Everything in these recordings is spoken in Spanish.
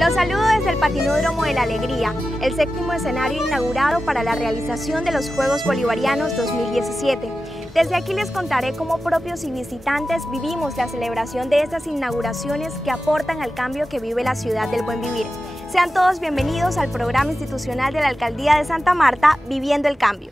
Los saludo desde el Patinódromo de la Alegría, el séptimo escenario inaugurado para la realización de los Juegos Bolivarianos 2017. Desde aquí les contaré cómo propios y visitantes vivimos la celebración de estas inauguraciones que aportan al cambio que vive la ciudad del buen vivir. Sean todos bienvenidos al programa institucional de la Alcaldía de Santa Marta, Viviendo el Cambio.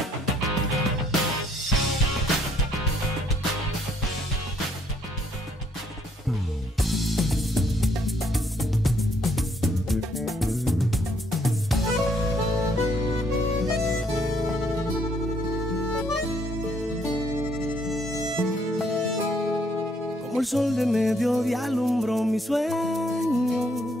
El sol de mediodía alumbró mi sueño,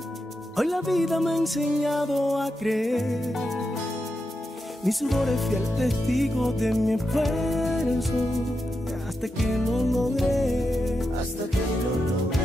hoy la vida me ha enseñado a creer. Mi sudor es fiel testigo de mi esfuerzo, hasta que lo logré, hasta que lo logré.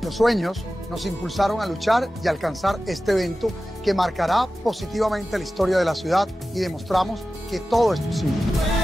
Los sueños nos impulsaron a luchar y alcanzar este evento que marcará positivamente la historia de la ciudad y demostramos que todo es posible.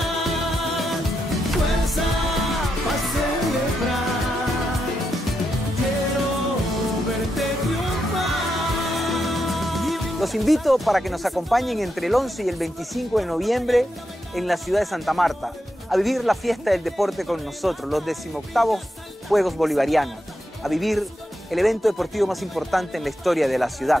Los invito para que nos acompañen entre el 11 y el 25 de noviembre en la ciudad de Santa Marta a vivir la fiesta del deporte con nosotros, los decimoctavos Juegos Bolivarianos, a vivir el evento deportivo más importante en la historia de la ciudad.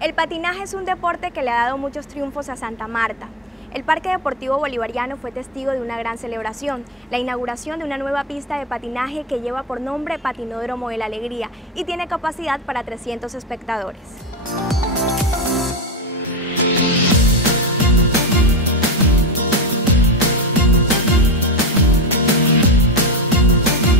El patinaje es un deporte que le ha dado muchos triunfos a Santa Marta. El Parque Deportivo Bolivariano fue testigo de una gran celebración, la inauguración de una nueva pista de patinaje que lleva por nombre Patinódromo de la Alegría y tiene capacidad para 300 espectadores.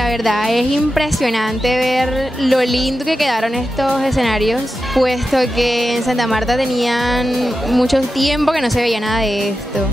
La verdad es impresionante ver lo lindo que quedaron estos escenarios, puesto que en Santa Marta tenían mucho tiempo que no se veía nada de esto.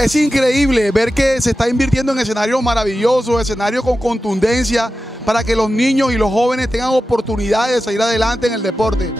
Es increíble ver que se está invirtiendo en escenarios maravillosos, escenarios con contundencia, para que los niños y los jóvenes tengan oportunidades de salir adelante en el deporte.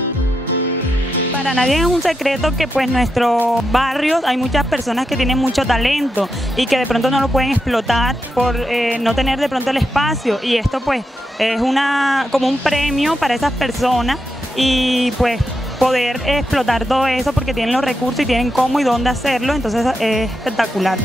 Para nadie es un secreto que pues nuestros barrios hay muchas personas que tienen mucho talento y que de pronto no lo pueden explotar por eh, no tener de pronto el espacio y esto pues es una como un premio para esas personas y pues poder explotar todo eso porque tienen los recursos y tienen cómo y dónde hacerlo, entonces es espectacular.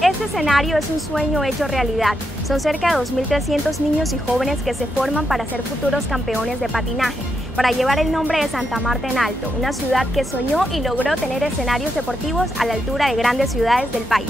Este escenario es un sueño hecho realidad. Son cerca de 2.300 niños y jóvenes que se forman para ser futuros campeones de patinaje, para llevar el nombre de Santa Marta en alto, una ciudad que soñó y logró tener escenarios deportivos a la altura de grandes ciudades del país.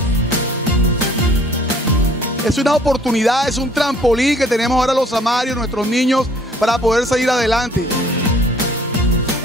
Es una oportunidad, es un trampolín que tenemos ahora los amarios, nuestros niños, para poder salir adelante.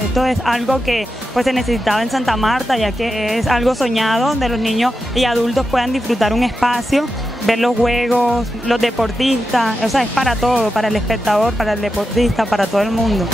Esto es algo que pues se necesitaba en Santa Marta, ya que es algo soñado donde los niños y adultos puedan disfrutar un espacio, ver los juegos, los deportistas, o sea, es para todo, para el espectador, para el deportista, para todo el mundo.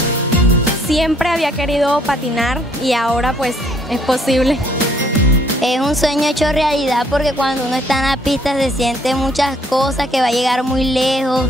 Siempre había querido patinar y ahora pues es posible. Es un sueño hecho realidad porque cuando uno está en la pista se siente muchas cosas, que va a llegar muy lejos.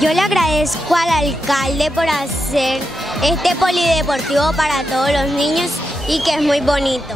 Yo le agradezco al alcalde por hacer este polideportivo para todos los niños y que es muy bonito.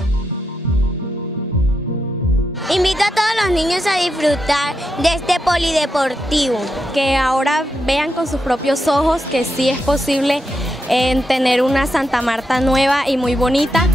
Invito a todos los niños a disfrutar de este polideportivo. Que ahora vean con sus propios ojos que sí es posible eh, tener una Santa Marta nueva y muy bonita.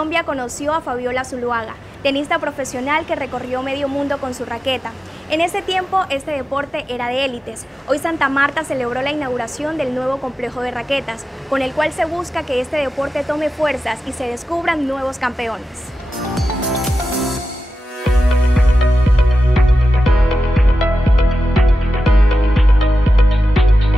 Colombia conoció a Fabiola Zuluaga, tenista profesional que recorrió medio mundo con su raqueta. En ese tiempo este deporte era de élites. Hoy Santa Marta celebró la inauguración del nuevo complejo de raquetas, con el cual se busca que este deporte tome fuerzas y se descubran nuevos campeones.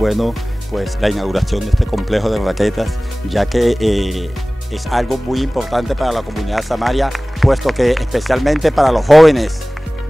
Bueno pues la inauguración de este complejo de raquetas, ya que eh, es algo muy importante para la comunidad samaria, puesto que especialmente para los jóvenes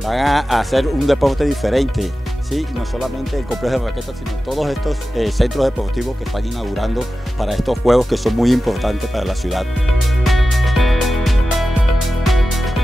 van a hacer un deporte diferente. ¿sí? No solamente el complejo de raquetas, sino todos estos eh, centros deportivos que están inaugurando para estos juegos que son muy importantes para la ciudad.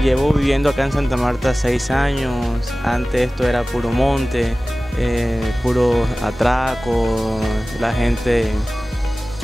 Llevo viviendo acá en Santa Marta seis años, antes esto era puro monte, eh, puro atraco, la gente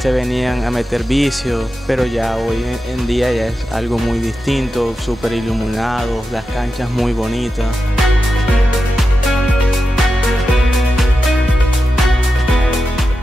se venían a meter vicios, pero ya hoy en día ya es algo muy distinto, súper iluminado, las canchas muy bonitas.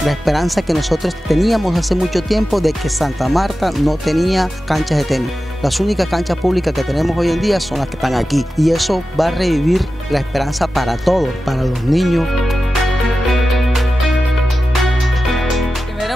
la esperanza que nosotros teníamos hace mucho tiempo de que Santa Marta no tenía canchas de tenis. Las únicas canchas públicas que tenemos hoy en día son las que están aquí y eso va a revivir la esperanza para todos, para los niños.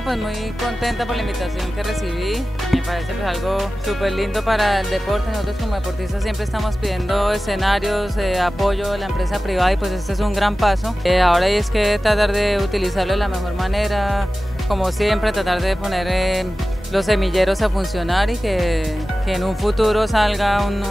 pues muy contenta por la invitación que recibí. Me parece pues algo súper lindo para el deporte. Nosotros como deportistas siempre estamos pidiendo escenarios, de apoyo de la empresa privada y pues este es un gran paso. Eh, ahora es que tratar de utilizarlo de la mejor manera, como siempre, tratar de poner eh, los semilleros a funcionar y que, en un futuro salga un,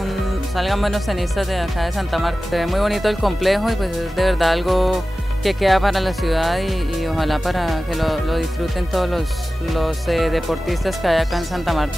salgan buenos tenistas de acá de Santa Marta. Se ve muy bonito el complejo y pues es de verdad algo que queda para la ciudad y, ojalá para que lo, disfruten todos los, eh, deportistas que hay acá en Santa Marta.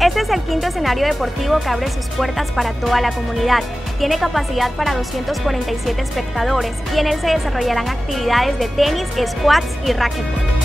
Este es el quinto escenario deportivo que abre sus puertas para toda la comunidad. Tiene capacidad para 247 espectadores y en él se desarrollarán actividades de tenis, squats y racquetball.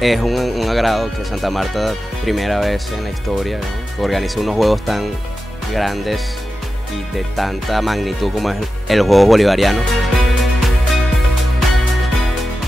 Es un, agrado que Santa Marta, primera vez en la historia, organice unos juegos tan grandes y de tanta magnitud como es el juego bolivariano.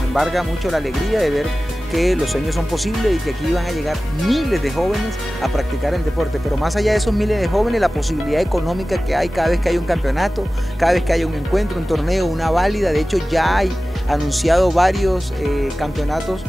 Me embarga mucho la alegría de ver que los sueños son posibles y que aquí van a llegar miles de jóvenes a practicar el deporte. Pero más allá de esos miles de jóvenes, la posibilidad económica que hay cada vez que hay un campeonato, cada vez que hay un encuentro, un torneo, una válida. De hecho, ya hay anunciado varios eh, campeonatos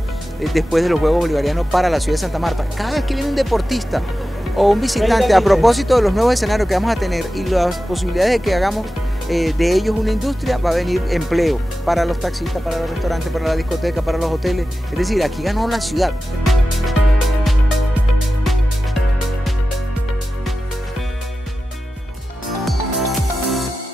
después de los Juegos Bolivarianos para la ciudad de Santa Marta. Cada vez que viene un deportista o un visitante a propósito de los nuevos escenarios que vamos a tener y las posibilidades de que hagamos eh, de ellos una industria, va a venir empleo para los taxistas, para los restaurantes, para la discoteca, para los hoteles. Es decir, aquí ganó la ciudad.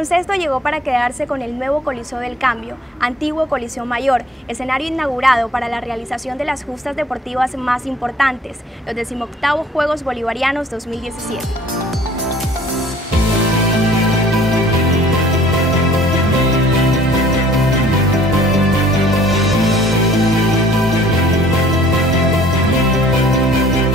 Baloncesto llegó para quedarse con el nuevo Coliseo del Cambio, antiguo Coliseo Mayor, escenario inaugurado para la realización de las justas deportivas más importantes, los 18 Juegos Bolivarianos 2017.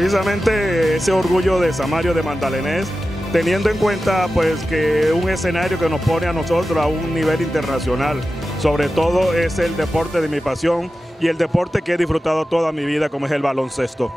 precisamente ese orgullo de Samario de Mandalenés, teniendo en cuenta pues que un escenario que nos pone a nosotros a un nivel internacional, sobre todo es el deporte de mi pasión y el deporte que he disfrutado toda mi vida como es el baloncesto.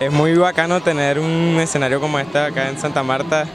Es muy bacano tener un escenario como este acá en Santa Marta.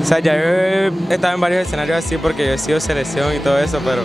O sea, ya he estado en varios escenarios así porque yo he sido selección y todo eso, pero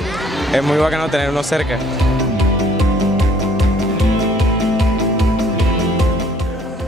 es muy bacano tener uno cerca.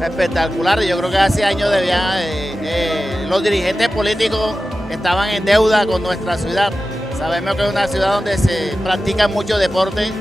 Espectacular. Yo creo que hace años debían, eh, eh, los dirigentes políticos estaban en deuda con nuestra ciudad. Sabemos que es una ciudad donde se practica mucho deporte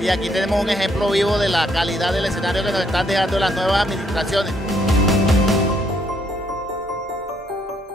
y aquí tenemos un ejemplo vivo de la calidad del escenario que nos están dejando las nuevas administraciones.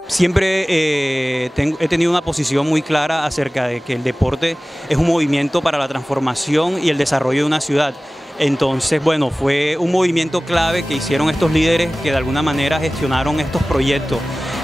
Siempre eh, he tenido una posición muy clara acerca de que el deporte es un movimiento para la transformación y el desarrollo de una ciudad. Entonces, bueno, fue un movimiento clave que hicieron estos líderes que de alguna manera gestionaron estos proyectos.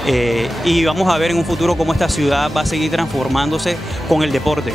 Eh, y vamos a ver en un futuro cómo esta ciudad va a seguir transformándose con el deporte.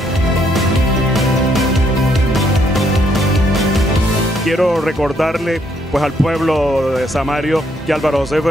Quiero recordarle pues, al pueblo de Samario que Álvaro José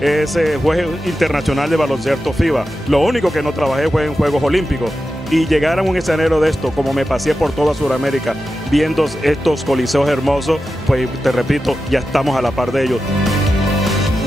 es eh, juez internacional de baloncesto FIBA. Lo único que no trabajé fue en Juegos Olímpicos y llegar a un escenario de esto, como me pasé por toda Sudamérica, viendo estos coliseos hermosos, pues te repito, ya estamos a la par de ellos.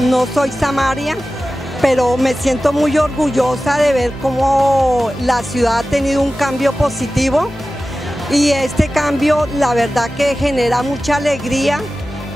No soy Samaria, pero me siento muy orgullosa de ver cómo la ciudad ha tenido un cambio positivo y este cambio la verdad que genera mucha alegría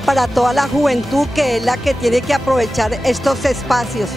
para toda la juventud que es la que tiene que aprovechar estos espacios.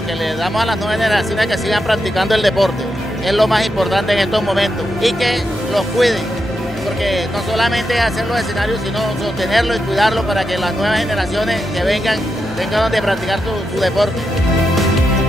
Que le damos a las nuevas generaciones es que sigan practicando el deporte, es lo más importante en estos momentos, y que los cuiden, porque no solamente hacer los escenarios, sino sostenerlo y cuidarlo para que las nuevas generaciones que vengan tengan donde practicar su, su deporte.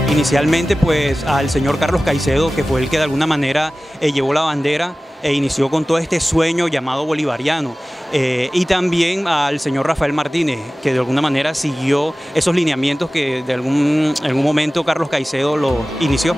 Inicialmente pues al señor Carlos Caicedo, que fue el que de alguna manera eh, llevó la bandera e inició con todo este sueño llamado bolivariano. Eh, y también al señor Rafael Martínez, que de alguna manera siguió esos lineamientos que de algún, en algún momento Carlos Caicedo lo inició.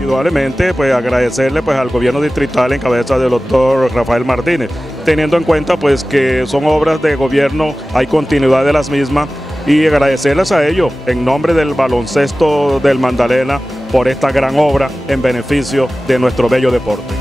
Indudablemente, pues agradecerle pues al gobierno distrital en cabeza del doctor Rafael Martínez, teniendo en cuenta pues que son obras de gobierno, hay continuidad de las mismas y agradecerles a ellos en nombre del baloncesto del Magdalena por esta gran obra en beneficio de nuestro bello deporte.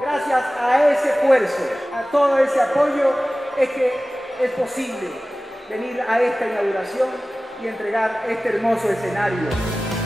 Gracias a ese esfuerzo, a todo ese apoyo, es que es posible venir a esta inauguración y entregar este hermoso escenario,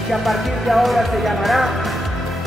que a partir de ahora se llamará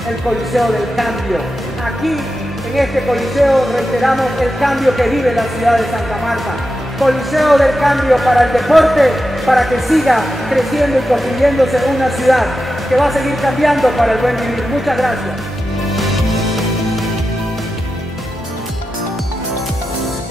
el Coliseo del Cambio. Aquí, en este Coliseo, reiteramos el cambio que vive la ciudad de Santa Marta. Coliseo del Cambio para el deporte, para que siga creciendo y construyéndose una ciudad que va a seguir cambiando para el buen vivir. Muchas gracias.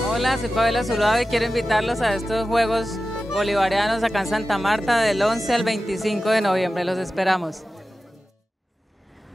Hola, soy Pabela Zuluaga y quiero invitarlos a estos Juegos Bolivarianos acá en Santa Marta del 11 al 25 de noviembre. Los esperamos.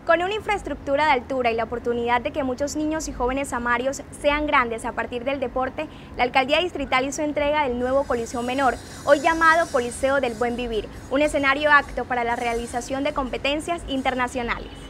Con una infraestructura de altura y la oportunidad de que muchos niños y jóvenes samarios sean grandes a partir del deporte, la Alcaldía Distrital hizo entrega del nuevo Coliseo Menor, hoy llamado Coliseo del Buen Vivir, un escenario acto para la realización de competencias internacionales.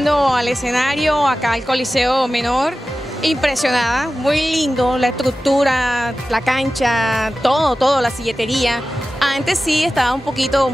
Al escenario, acá al Coliseo Menor, impresionada, muy lindo, la estructura, la cancha, todo, todo, la silletería. Antes sí estaba un poquito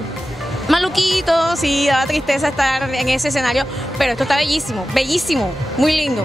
maluquito, sí, daba tristeza estar en ese escenario, pero esto está bellísimo, bellísimo, muy lindo.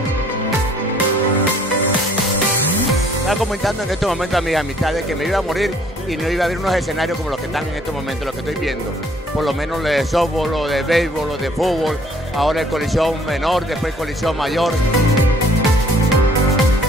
Estaba comentando en estos momentos a mis amistades que me iba a morir y no iba a ver unos escenarios como los que están en estos momentos, los que estoy viendo. Por lo menos de softball, los de béisbol, los de fútbol, ahora el coliseo menor, después el coliseo mayor.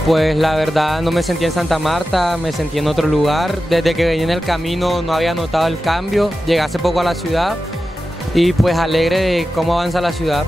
Pues la verdad no me sentí en Santa Marta, me sentí en otro lugar. Desde que venía en el camino no había notado el cambio. Llegué hace poco a la ciudad y pues alegre de cómo avanza la ciudad.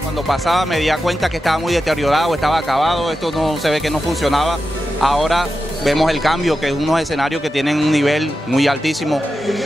Cuando pasaba me di cuenta que estaba muy deteriorado, estaba acabado, esto no se ve que no funcionaba. Ahora vemos el cambio, que es unos escenarios que tienen un nivel muy altísimo.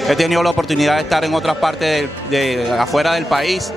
He tenido la oportunidad de estar en otras partes de, afuera del país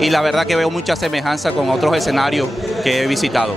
y la verdad que veo mucha semejanza con otros escenarios que he visitado.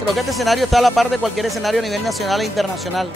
Creo que este escenario está a la par de cualquier escenario a nivel nacional e internacional.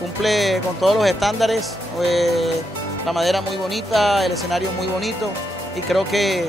Cumple con todos los estándares, eh, la madera muy bonita, el escenario muy bonito y creo que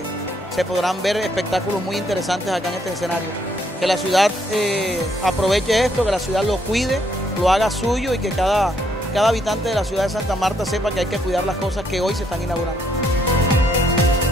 se podrán ver espectáculos muy interesantes acá en este escenario. Que la ciudad eh, aproveche esto, que la ciudad lo cuide, lo haga suyo y que cada, cada habitante de la ciudad de Santa Marta sepa que hay que cuidar las cosas que hoy se están inaugurando.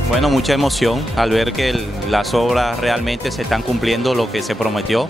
Bueno, mucha emoción al ver que las obras realmente se están cumpliendo lo que se prometió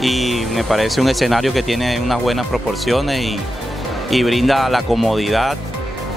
y me parece un escenario que tiene unas buenas proporciones y, y brinda la comodidad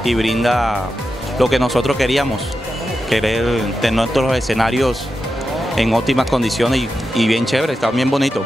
y brinda lo que nosotros queríamos, querer tener nuestros escenarios en óptimas condiciones y, y bien chévere, está bien bonito.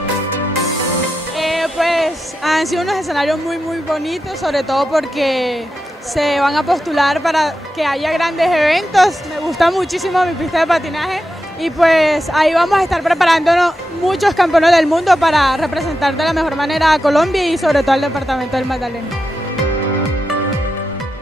Eh, pues han sido unos escenarios muy muy bonitos, sobre todo porque se van a postular para que haya grandes eventos. Me gusta muchísimo mi pista de patinaje y pues ahí vamos a estar preparándonos muchos campeones del mundo para representar de la mejor manera a Colombia y sobre todo al departamento del Magdalena.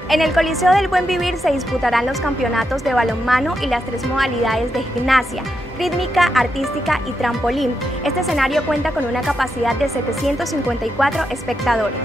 En el Coliseo del Buen Vivir se disputarán los campeonatos de balonmano y las tres modalidades de gimnasia, rítmica, artística y trampolín. Este escenario cuenta con una capacidad de 754 espectadores.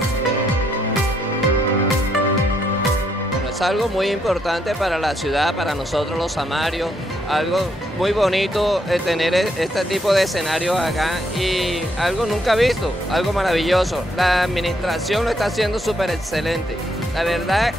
Es algo muy importante para la ciudad, para nosotros los samarios, algo muy bonito tener e, este tipo de escenarios acá y algo nunca visto, algo maravilloso. La administración lo está haciendo súper excelente. La verdad,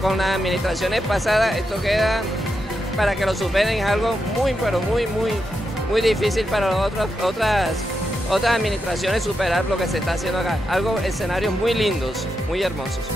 con las administraciones pasadas esto queda para que lo superen es algo muy, pero muy, muy, muy difícil para otras, otras, otras administraciones superar lo que se está haciendo acá. Algo, escenarios muy lindos, muy hermosos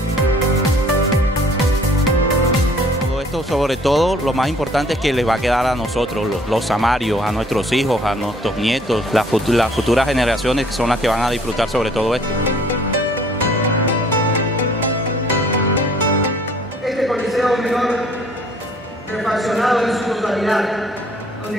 esto sobre todo lo más importante es que les va a quedar a nosotros, los, los samarios, a nuestros hijos, a nuestros nietos, las, futuras generaciones que son las que van a disfrutar sobre todo esto.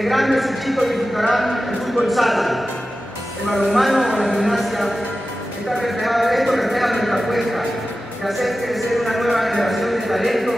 Donde grandes y disfrutarán el fútbol sala, el balonmano o la gimnasia, esto refleja nuestra apuesta de hacer crecer una nueva generación de talentos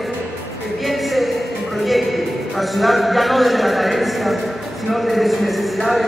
que piense y proyecte la ciudad ya no desde la carencia, sino desde sus necesidades,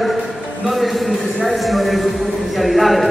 no desde sus necesidades, sino desde sus potencialidades.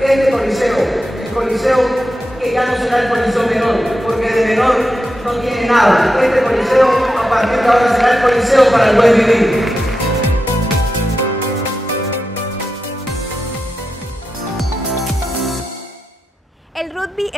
Este coliseo, el coliseo que ya no será el coliseo menor, porque de menor no tiene nada. Este coliseo el el vivir.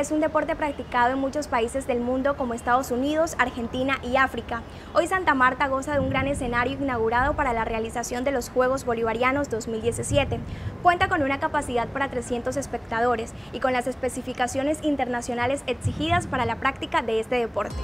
es un deporte practicado en muchos países del mundo como Estados Unidos, Argentina y África. Hoy Santa Marta goza de un gran escenario inaugurado para la realización de los Juegos Bolivarianos 2017. Cuenta con una capacidad para 300 espectadores y con las especificaciones internacionales exigidas para la práctica de este deporte.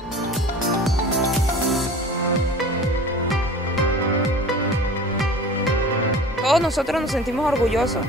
Todos nosotros nos sentimos orgullosos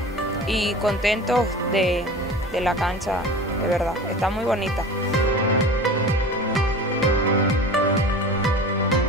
y contentos de, de la cancha de verdad, está muy bonita.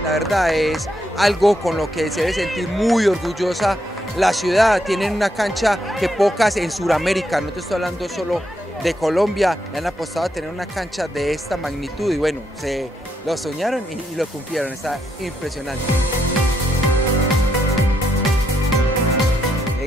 La verdad es algo con lo que se debe sentir muy orgullosa la ciudad. Tienen una cancha que pocas en Sudamérica, no te estoy hablando solo de Colombia, le han apostado a tener una cancha de esta magnitud y bueno, se lo soñaron y, y lo cumplieron, está impresionante.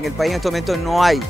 En el país en este momento no hay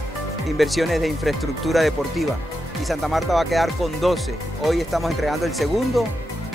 inversiones de infraestructura deportiva. Y Santa Marta va a quedar con 12. Hoy estamos entregando el segundo,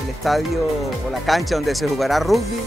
el estadio o la cancha donde se jugará rugby.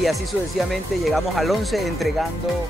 Y así sucesivamente llegamos al 11 entregando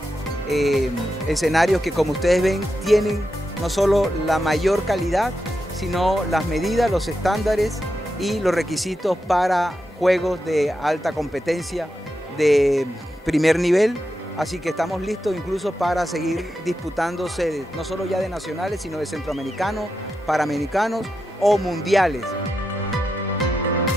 eh, escenarios que como ustedes ven tienen no solo la mayor calidad, sino las medidas, los estándares y los requisitos para juegos de alta competencia de primer nivel Así que estamos listos incluso para seguir disputando sedes, no solo ya de nacionales, sino de centroamericanos, paramericanos o mundiales.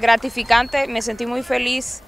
Gratificante, me sentí muy feliz.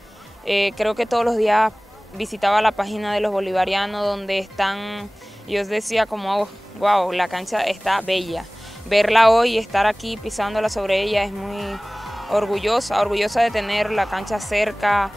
Eh, creo que todos los días visitaba la página de los bolivarianos donde están, yo decía como, wow, la cancha está bella. Verla hoy y estar aquí pisándola sobre ella es muy, orgullosa, orgullosa de tener la cancha cerca.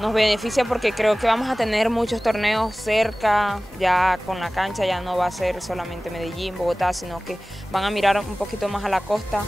Nos beneficia porque creo que vamos a tener muchos torneos cerca, ya con la cancha ya no va a ser solamente Medellín, Bogotá, sino que van a mirar un poquito más a la costa.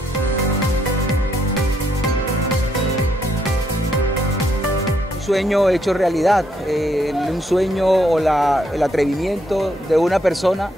Un sueño hecho realidad, eh, un sueño o el atrevimiento de una persona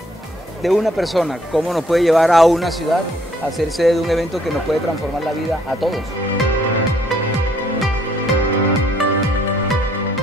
de una persona, cómo nos puede llevar a una ciudad a hacerse de un evento que nos puede transformar la vida a todos.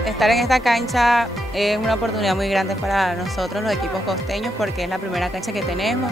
Estar en esta cancha es una oportunidad muy grande para nosotros, los equipos costeños, porque es la primera cancha que tenemos.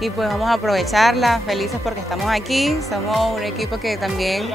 Y pues vamos a aprovecharla, felices porque estamos aquí, somos un equipo que también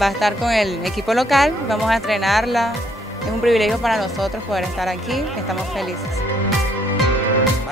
va a estar con el equipo local, vamos a entrenarla, es un privilegio para nosotros poder estar aquí, estamos felices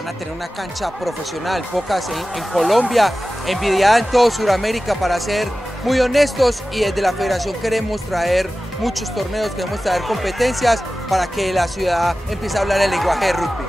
a tener una cancha profesional, pocas en, Colombia, envidiada en todo Sudamérica para ser muy honestos y desde la federación queremos traer muchos torneos, queremos traer competencias para que la ciudad empiece a hablar el lenguaje de rugby.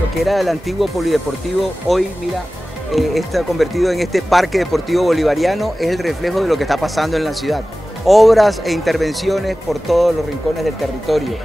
Lo que era el antiguo polideportivo, hoy mira, eh, está convertido en este parque deportivo bolivariano, es el reflejo de lo que está pasando en la ciudad. Obras e intervenciones por todos los rincones del territorio.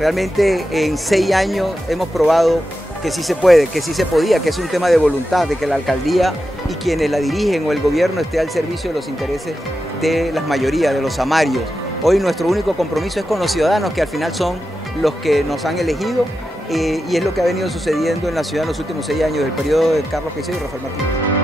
Realmente en seis años hemos probado que sí se puede, que sí se podía, que es un tema de voluntad, de que la alcaldía y quienes la dirigen o el gobierno esté al servicio de los intereses de las mayorías, de los amarios. Hoy nuestro único compromiso es con los ciudadanos, que al final son los que nos han elegido eh, y es lo que ha venido sucediendo en la ciudad en los últimos seis años, del periodo de Carlos Caicedo y Rafael Martínez.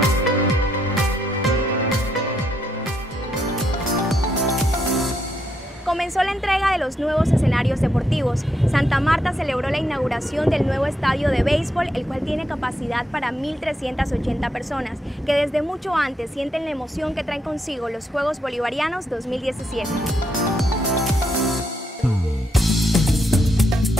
La entrega de los nuevos escenarios deportivos. Santa Marta celebró la inauguración del nuevo estadio de béisbol, el cual tiene capacidad para 1.380 personas, que desde mucho antes sienten la emoción que traen consigo los Juegos Bolivarianos 2017.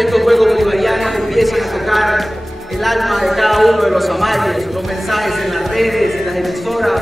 Estos Juegos Bolivarianos empiezan a tocar el alma de cada uno de los amarios, los mensajes en las redes, en las emisoras.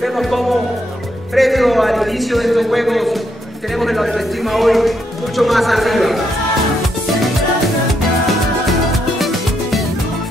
Vemos cómo previo al inicio de estos Juegos tenemos el autoestima hoy mucho más arriba.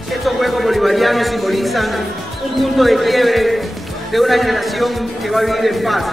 Estos Juegos Bolivarianos simbolizan un punto de quiebre de una generación que va a vivir en paz.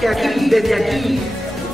Que aquí, desde aquí,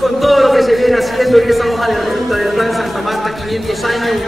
con todo lo que se viene haciendo en esa hoja de ruta del Plan Santa Marta 500 años,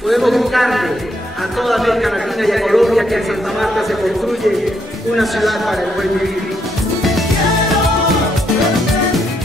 podemos buscarle a toda América Latina y a Colombia que en Santa Marta se construye una ciudad para el buen vivir.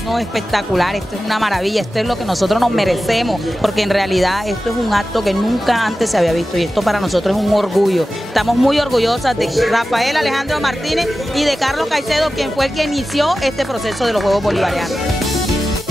No, espectacular, esto es una maravilla, esto es lo que nosotros nos merecemos, porque en realidad esto es un acto que nunca antes se había visto y esto para nosotros es un orgullo. Estamos muy orgullosas de Rafael Alejandro Martínez y de Carlos Caicedo, quien fue el que inició este proceso de los Juegos Bolivarianos.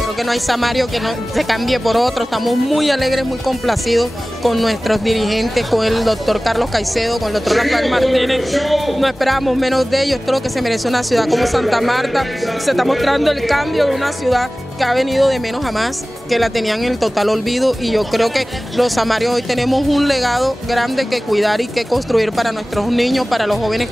Creo que no hay Samario que no se cambie por otro. Estamos muy alegres, muy complacidos con nuestros dirigentes, con el doctor Carlos Caicedo, con el doctor Rafael Martínez. No esperábamos menos de ellos. Lo que se merece una ciudad como Santa Marta. Se está mostrando el cambio de una ciudad que ha venido de menos a más, que la tenían en el total olvido y yo creo que los samarios hoy tenemos un legado grande que cuidar y que construir para nuestros niños, para los jóvenes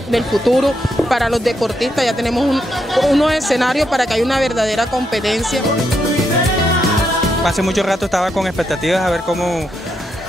del futuro, para los deportistas, ya tenemos un, unos escenarios para que haya una verdadera competencia. Hace mucho rato estaba con expectativas a ver cómo,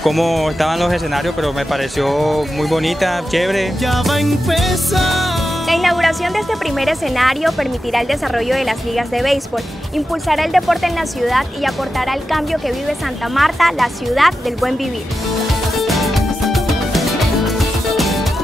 cómo estaban los escenarios, pero me pareció muy bonita, chévere. Ya va a empezar. La inauguración de este primer escenario permitirá el desarrollo de las ligas de béisbol, impulsará el deporte en la ciudad y aportará al cambio que vive Santa Marta, la ciudad del buen vivir.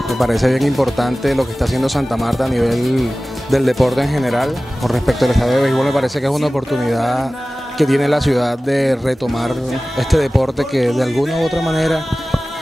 Me parece bien importante lo que está haciendo Santa Marta a nivel del deporte en general. Con respecto al estadio de béisbol, me parece que es una oportunidad que tiene la ciudad de retomar este deporte que de alguna u otra manera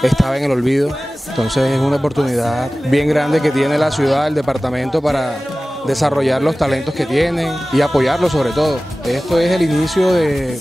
estaba en el olvido. Entonces es una oportunidad bien grande que tiene la ciudad, el departamento para desarrollar los talentos que tienen y apoyarlos sobre todo. Esto es el inicio de,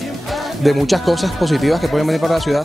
de muchas cosas positivas que pueden venir para la ciudad.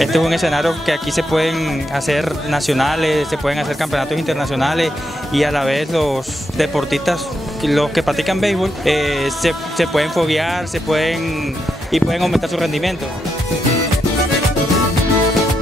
Este es un escenario que aquí se pueden hacer nacionales, se pueden hacer campeonatos internacionales y a la vez los deportistas, los que practican béisbol, eh, se, pueden foguear, se pueden y pueden aumentar su rendimiento.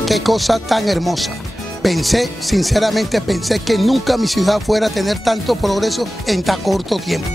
Qué cosa tan hermosa. Pensé, sinceramente pensé que nunca mi ciudad fuera a tener tanto progreso en tan corto tiempo.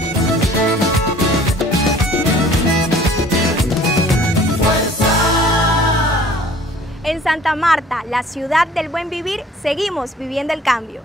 En Santa Marta, la ciudad del buen vivir, seguimos viviendo el cambio.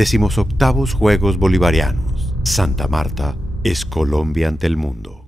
Decimosoctavos Juegos Bolivarianos. Santa Marta es Colombia ante el mundo.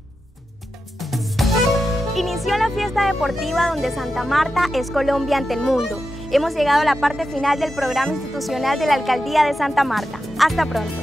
Inició la fiesta deportiva donde Santa Marta es Colombia ante el mundo. Hemos llegado a la parte final del programa institucional de la Alcaldía de Santa Marta. Hasta pronto.